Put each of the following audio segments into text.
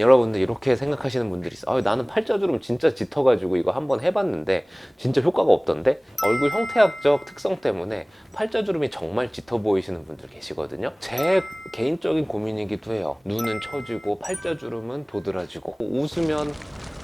여러분들 이렇게 생각하시는 분들이 있어요. 아, 나는 팔자주름 진짜 짙어가지고 이거 한번 해봤는데 진짜 효과가 없던데 얼굴 형태학적 특성 때문에 팔자주름이 정말 짙어 보이시는 분들 계시거든요. 제 개인적인 고민이기도 해요. 눈은 처지고 팔자주름은 도드라지고 웃으면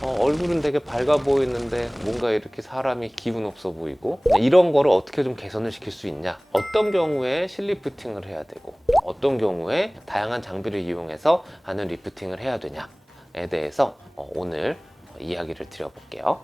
어, 얼굴은 되게 밝아 보이는데 뭔가 이렇게 사람이 기분 없어 보이고 이런 거를 어떻게 좀 개선을 시킬 수 있냐 어떤 경우에 실리 프팅을 해야 되고 어떤 경우에 다양한 장비를 이용해서 하는 리프팅을 해야 되냐에 대해서 어, 오늘 이야기를 드려볼게요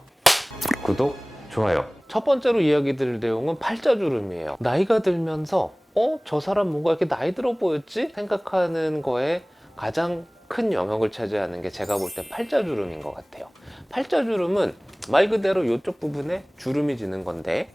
구독 좋아요 첫 번째로 이야기 드릴 내용은 팔자주름이에요 나이가 들면서 어? 저 사람 뭔가 이렇게 나이 들어 보였지? 생각하는 거에 가장 큰 영역을 차지하는 게 제가 볼땐 팔자주름인 것 같아요. 팔자주름은 말 그대로 이쪽 부분에 주름이 지는 건데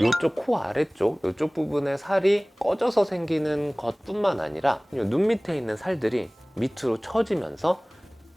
이쪽 코 아래쪽 이쪽 부분에 살이 꺼져서 생기는 것뿐만 아니라 눈 밑에 있는 살들이 밑으로 처지면서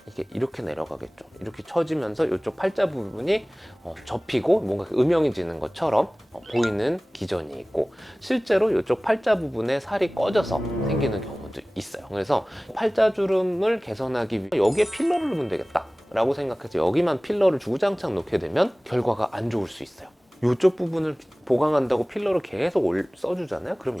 이게 이렇게 내려가겠죠. 이렇게 처지면서 이쪽 팔자 부분이 어, 접히고 뭔가 음영해지는 것처럼 어, 보이는 기전이 있고 실제로 이쪽 팔자 부분에 살이 꺼져서 생기는 경우도 있어요. 그래서 팔자주름을 개선하기 위해 여기에 필러를 넣으면 되겠다. 라고 생각해서 여기만 필러를 주구장창 놓게 되면 결과가 안 좋을 수 있어요. 이쪽 부분을 보강한다고 필러를 계속 올- 써주잖아요. 그럼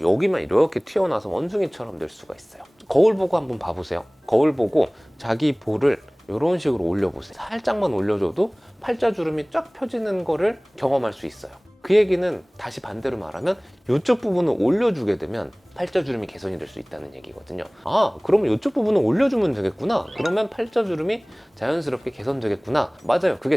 여기만 이렇게 튀어나와서 원숭이처럼 될 수가 있어요. 거울 보고 한번 봐보세요. 거울 보고 자기 볼을 이런 식으로 올려보세요. 살짝만 올려줘도 팔자주름이 쫙 펴지는 거를 경험할 수 있어요. 그 얘기는 다시 반대로 말하면 이쪽 부분을 올려주게 되면 팔자주름이 개선이 될 수 있다는 얘기거든요. 아, 그러면 이쪽 부분을 올려주면 되겠구나. 그러면 팔자주름이 자연스럽게 개선되겠구나. 맞아요. 그게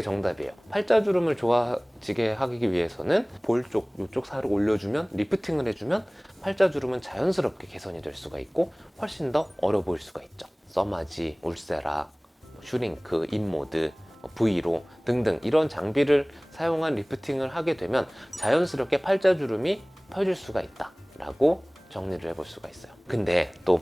정답이에요. 팔자주름을 좋아지게 하기 위해서는 볼 쪽, 이쪽 살을 올려주면, 리프팅을 해주면 팔자주름은 자연스럽게 개선이 될 수가 있고 훨씬 더 어려 보일 수가 있죠. 써마지, 울세라, 뭐 슈링크, 인모드, 뭐 V로 등등 이런 장비를 사용한 리프팅을 하게 되면 자연스럽게 팔자주름이 펴질 수가 있다 라고 정리를 해볼 수가 있어요. 근데 또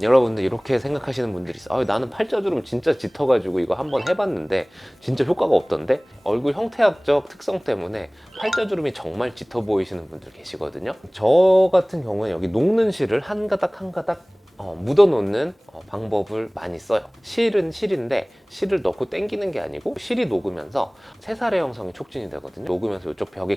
여러분들 이렇게 생각하시는 분들이 있어요. 아, 나는 팔자주름 진짜 짙어가지고 이거 한번 해봤는데 진짜 효과가 없던데 얼굴 형태학적 특성 때문에 팔자주름이 정말 짙어 보이시는 분들 계시거든요. 저 같은 경우는 여기 녹는 실을 한 가닥 한 가닥 어, 묻어놓는 어, 방법을 많이 써요. 실은 실인데 실을 넣고 당기는 게 아니고 실이 녹으면서 새살의 형성이 촉진이 되거든요. 녹으면서 이쪽 벽이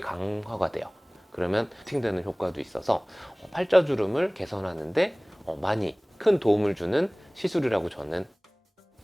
강화가 돼요. 그러면 팅되는 효과도 있어서 어, 팔자주름을 개선하는데 어, 많이 큰 도움을 주는 시술이라고 저는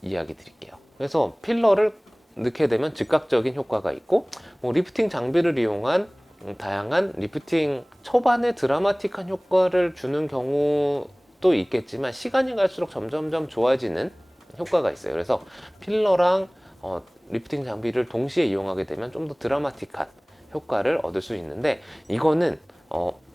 이야기 드릴게요. 그래서 필러를 넣게 되면 즉각적인 효과가 있고 뭐 리프팅 장비를 이용한 음, 다양한 리프팅 초반에 드라마틱한 효과를 주는 경우 도 있겠지만 시간이 갈수록 점점점 좋아지는 효과가 있어요. 그래서 필러랑 어, 리프팅 장비를 동시에 이용하게 되면 좀 더 드라마틱한 효과를 얻을 수 있는데 이거는 어,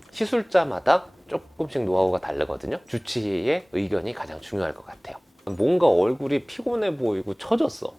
시술자마다 조금씩 노하우가 다르거든요. 주치의의 의견이 가장 중요할 것 같아요. 뭔가 얼굴이 피곤해 보이고 처졌어.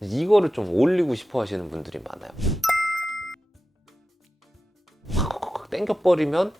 이거를 좀 올리고 싶어 하시는 분들이 많아요. 확 땡겨버리면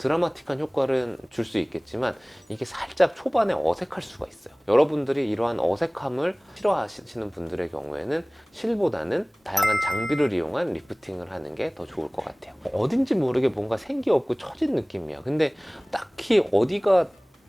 드라마틱한 효과를 줄수 있겠지만 이게 살짝 초반에 어색할 수가 있어요. 여러분들이 이러한 어색함을 싫어하시는 분들의 경우에는 실보다는 다양한 장비를 이용한 리프팅을 하는 게 더 좋을 것 같아요. 어딘지 모르게 뭔가 생기 없고 처진 느낌이야. 근데 딱히 어디가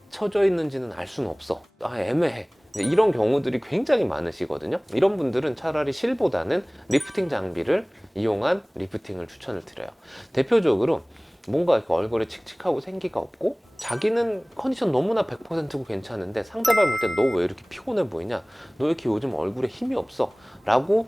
처져 있는지는 알 수는 없어. 아, 애매해. 이런 경우들이 굉장히 많으시거든요. 이런 분들은 차라리 실보다는 리프팅 장비를 이용한 리프팅을 추천을 드려요. 대표적으로 뭔가 이렇게 얼굴에 칙칙하고 생기가 없고 자기는 컨디션 너무나 100%고 괜찮은데 상대방 볼 때 너 왜 이렇게 피곤해 보이냐? 너왜 이렇게 요즘 얼굴에 힘이 없어? 라고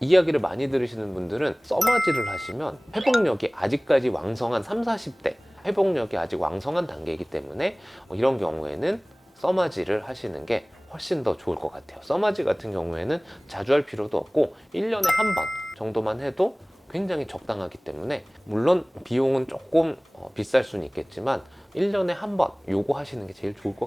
이야기를 많이 들으시는 분들은 써마지를 하시면 회복력이 아직까지 왕성한 3, 40대 회복력이 아직 왕성한 단계이기 때문에 어, 이런 경우에는 써마지를 하시는 게 훨씬 더 좋을 것 같아요. 써마지 같은 경우에는 자주 할 필요도 없고 1년에 한 번 정도만 해도 굉장히 적당하기 때문에 물론 비용은 조금 어, 비쌀 수는 있겠지만 1년에 한 번 요거 하시는 게 제일 좋을 것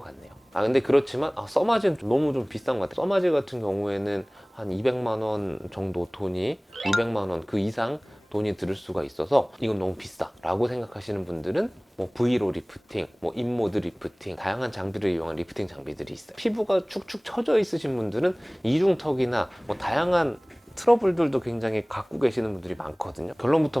같네요. 아 근데 그렇지만 아, 써마지는 좀 너무 좀 비싼 것 같아요. 써마지 같은 경우에는 한 200만 원 정도 돈이 200만 원 그 이상 돈이 들을 수가 있어서 이건 너무 비싸 라고 생각하시는 분들은 뭐 V로 리프팅, 뭐 인모드 리프팅, 다양한 장비를 이용한 리프팅 장비들이 있어요. 피부가 축축 처져 있으신 분들은 이중턱이나 뭐 다양한 트러블들도 굉장히 갖고 계시는 분들이 많거든요. 결론부터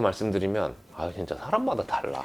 말씀드리면 아 진짜 사람마다 달라.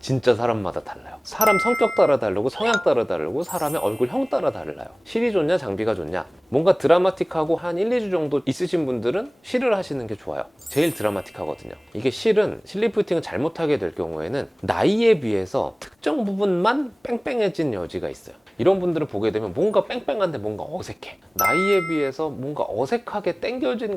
진짜 사람마다 달라요. 사람 성격 따라 다르고 성향 따라 다르고 사람의 얼굴형 따라 달라요. 실이 좋냐 장비가 좋냐 뭔가 드라마틱하고 한 1, 2주 정도 있으신 분들은 실을 하시는 게 좋아요. 제일 드라마틱하거든요. 이게 실은 실리프팅을 잘못하게 될 경우에는 나이에 비해서 특정 부분만 뺑뺑해진 여지가 있어요. 이런 분들을 보게 되면 뭔가 뺑뺑한데 뭔가 어색해. 나이에 비해서 뭔가 어색하게 땡겨진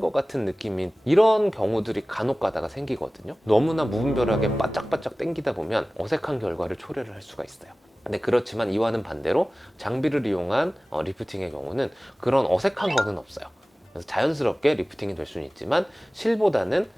것 같은 느낌인 이런 경우들이 간혹 가다가 생기거든요. 너무나 무분별하게 바짝바짝 땡기다 보면 어색한 결과를 초래를 할 수가 있어요. 근데 그렇지만 이와는 반대로 장비를 이용한 어, 리프팅의 경우는 그런 어색한 거는 없어요. 그래서 자연스럽게 리프팅이 될 수는 있지만 실보다는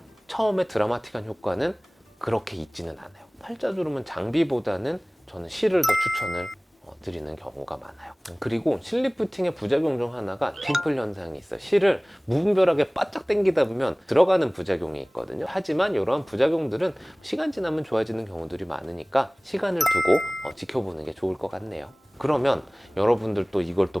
처음에 드라마틱한 효과는 그렇게 있지는 않아요. 팔자주름은 장비보다는 저는 실을 더 추천을 어, 드리는 경우가 많아요. 그리고 실 리프팅의 부작용 중 하나가 딤플 현상이 있어요. 실을 무분별하게 바짝 당기다 보면 들어가는 부작용이 있거든요. 하지만 이러한 부작용들은 시간 지나면 좋아지는 경우들이 많으니까 시간을 두고 어, 지켜보는 게 좋을 것 같네요. 그러면 여러분들 또 이걸 또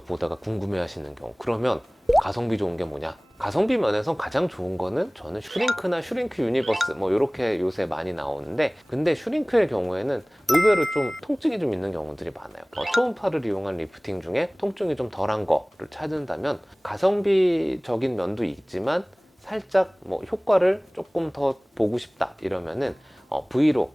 보다가 궁금해 하시는 경우 그러면 가성비 좋은 게 뭐냐? 가성비 면에서 가장 좋은 거는 저는 슈링크나 슈링크 유니버스 뭐 이렇게 요새 많이 나오는데 근데 슈링크의 경우에는 의외로 좀 통증이 좀 있는 경우들이 많아요. 어, 초음파를 이용한 리프팅 중에 통증이 좀 덜한 거를 찾는다면 가성비적인 면도 있지만 살짝 뭐 효과를 조금 더 보고 싶다 이러면은 어, V로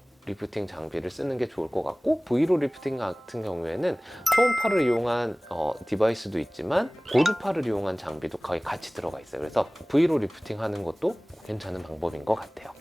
리프팅 장비를 쓰는 게 좋을 것 같고 V로 리프팅 같은 경우에는 초음파를 이용한 어, 디바이스도 있지만 고주파를 이용한 장비도 거의 같이 들어가 있어요. 그래서 V로 리프팅 하는 것도 괜찮은 방법인 것 같아요.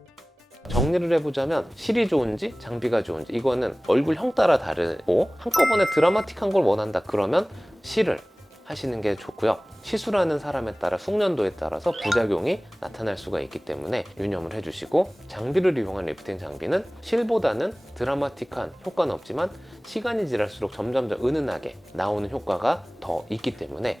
정리를 해보자면 실이 좋은지 장비가 좋은지 이거는 얼굴형 따라 다르고 한꺼번에 드라마틱한 걸 원한다 그러면 실을 하시는 게 좋고요. 시술하는 사람에 따라 숙련도에 따라서 부작용이 나타날 수가 있기 때문에 유념을 해주시고 장비를 이용한 리프팅 장비는 실보다는 드라마틱한 효과는 없지만 시간이 지날수록 점점 더 은은하게 나오는 효과가 더 있기 때문에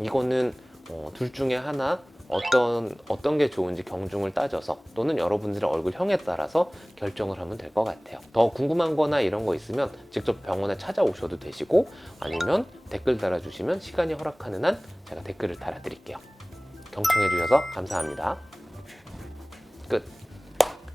이거는 어, 둘 중에 하나 어떤 어떤 게 좋은지 경중을 따져서 또는 여러분들의 얼굴형에 따라서 결정을 하면 될 것 같아요. 더 궁금한 거나 이런 거 있으면 직접 병원에 찾아오셔도 되시고 아니면 댓글 달아주시면 시간이 허락하는 한 제가 댓글을 달아드릴게요. 경청해 주셔서 감사합니다. 끝.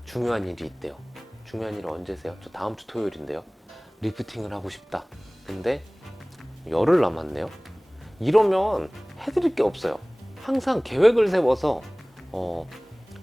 중요한 일이 있대요. 중요한 일이 언제세요? 저 다음 주 토요일인데요. 리프팅을 하고 싶다. 근데 열흘 남았네요. 이러면 해드릴 게 없어요. 항상 계획을 세워서 어,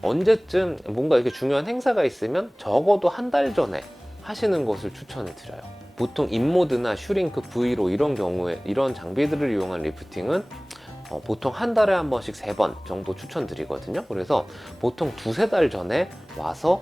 언제쯤 뭔가 이렇게 중요한 행사가 있으면 적어도 한 달 전에 하시는 것을 추천을 드려요. 보통 인모드나 슈링크, V로 이런 경우에 이런 장비들을 이용한 리프팅은 어, 보통 한 달에 한 번씩 세 번 정도 추천드리거든요. 그래서 보통 두세 달 전에 와서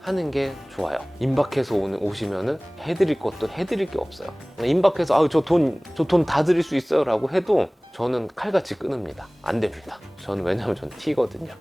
하는 게 좋아요. 임박해서 오는, 오시면은 해드릴 것도 해드릴 게 없어요. 임박해서 아우 저 돈 저 돈 다 드릴 수 있어요라고 해도 저는 칼같이 끊습니다. 안 됩니다. 저는 왜냐면 전 T거든요.